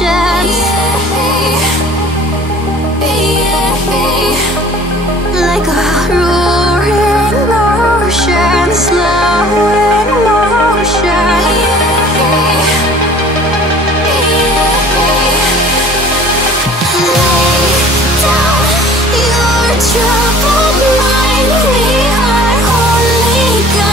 share